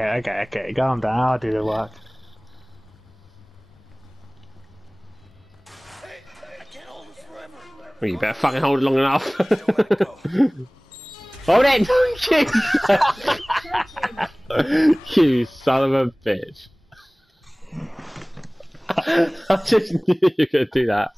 Okay, okay, okay. Calm down. I'll do the work. Well, you better fucking hold it long enough. hold it! you son of a bitch. I just knew you were gonna do that.